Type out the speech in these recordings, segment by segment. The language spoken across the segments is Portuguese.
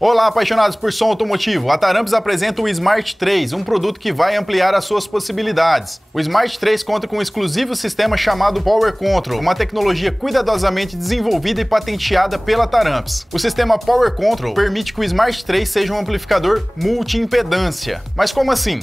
Olá, apaixonados por som automotivo. A Taramps apresenta o Smart 3, um produto que vai ampliar as suas possibilidades. O Smart 3 conta com um exclusivo sistema chamado Power Control, uma tecnologia cuidadosamente desenvolvida e patenteada pela Taramps. O sistema Power Control permite que o Smart 3 seja um amplificador multi-impedância. Mas como assim?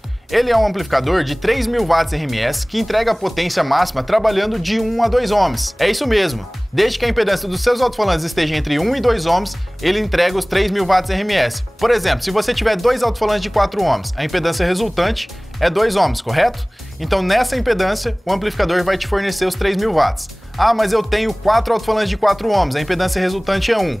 Ele é um amplificador de 3.000 watts RMS que entrega a potência máxima trabalhando de 1 a 2 ohms. É isso mesmo. Desde que a impedância dos seus alto-falantes esteja entre 1 e 2 ohms, ele entrega os 3.000 watts RMS. Por exemplo, se você tiver dois alto-falantes de 4 ohms, a impedância resultante é 2 ohms, correto? Então nessa impedância, o amplificador vai te fornecer os 3.000 watts. Ah, mas eu tenho quatro alto-falantes de 4 ohms, a impedância resultante é 1.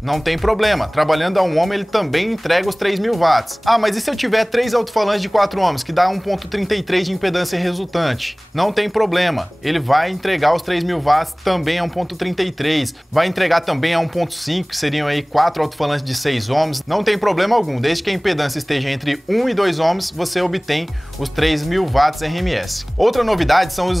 Não tem problema, trabalhando a 1 ohm ele também entrega os 3.000 watts. Ah, mas e se eu tiver três alto-falantes de 4 ohms, que dá 1.33 de impedância resultante? Não tem problema, ele vai entregar os 3.000 watts também a 1.33, vai entregar também a 1.5, que seriam aí quatro alto-falantes de 6 ohms. Não tem problema algum, desde que a impedância esteja entre 1 e 2 ohms, você obtém os 3.000 watts RMS. Outra novidade são os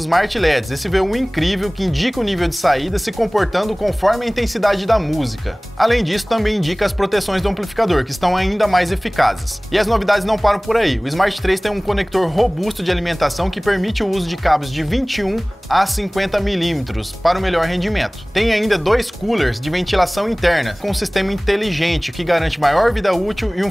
Smart LEDs, esse V1 incrível que indica o nível de saída se comportando conforme a intensidade da música. Além disso, também indica as proteções do amplificador, que estão ainda mais eficazes. E as novidades não param por aí. O Smart 3 tem um conector robusto de alimentação que permite o uso de cabos de 21 a 50 milímetros para o melhor rendimento. Tem ainda dois coolers de ventilação interna com um sistema inteligente que garante maior vida útil e um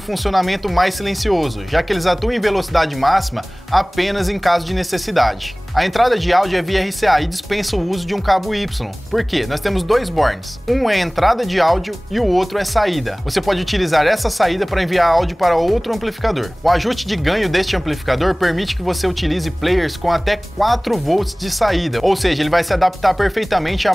funcionamento mais silencioso, já que eles atuam em velocidade máxima apenas em caso de necessidade. A entrada de áudio é via RCA e dispensa o uso de um cabo Y. Por quê? Nós temos dois bornes. Um é entrada de áudio e o outro é saída. Você pode utilizar essa saída para enviar áudio para outro amplificador. O ajuste de ganho deste amplificador permite que você utilize players com até 4 volts de saída, ou seja, ele vai se adaptar perfeitamente à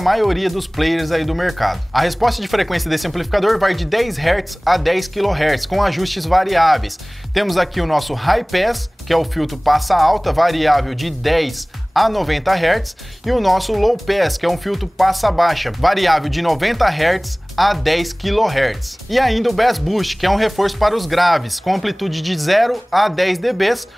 maioria dos players aí do mercado. A resposta de frequência desse amplificador vai de 10 Hz a 10 kHz, com ajustes variáveis. Temos aqui o nosso High Pass, que é o filtro passa alta variável de 10 a 90 Hz, e o nosso Low Pass, que é um filtro passa baixa, variável de 90 Hz a 10 kHz. E ainda o Bass Boost, que é um reforço para os graves, com amplitude de 0 a 10 dB,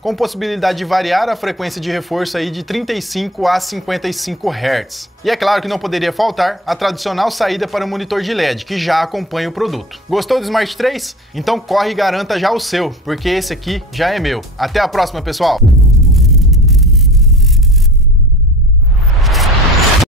com possibilidade de variar a frequência de reforço aí de 35 a 55 Hz. E é claro que não poderia faltar a tradicional saída para o monitor de LED, que já acompanha o produto. Gostou do Smart 3? Então corre e garanta já o seu, porque esse aqui já é meu. Até a próxima, pessoal!